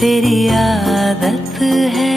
तेरी आदत है।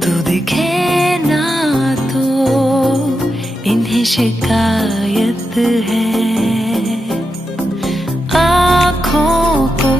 तू दिखे ना तो इन्हें शिकायत है। आँखों को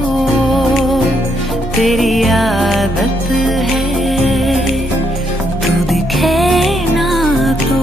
तेरी आदत है। तू दिखे ना तो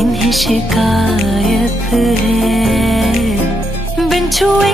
इन्हें शिकायत है। बिन छुए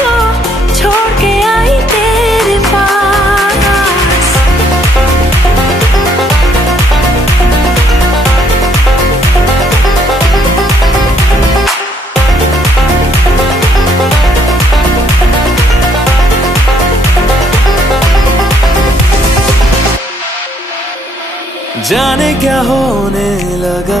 जाने क्या होने लगा?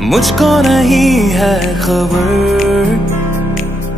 मुझको नहीं है खबर।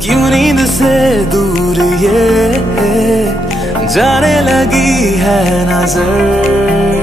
क्यों नींद से दूर ये? जाने लगी है नज़र।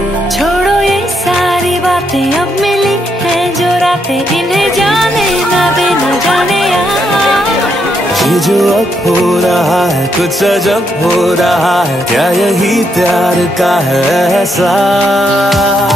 जो अब हो रहा है कुछ अजब हो रहा है, क्या यही प्यार का है एहसास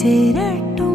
será tú.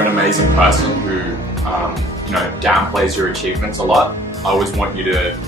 You're an amazing person who, um, you know, downplays your achievements a lot. I always want you to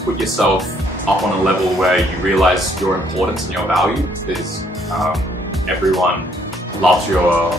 put yourself up on a level where you realize your importance and your value because um, everyone loves your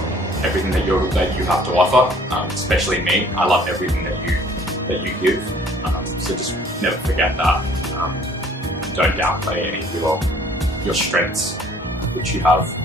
everything that you that you have to offer, um, especially me. I love everything that you that you give. Um, so just never forget that. Um, don't downplay any of your your strengths, which you have.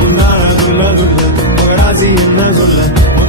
I'm not a good lover, but I see you. never let me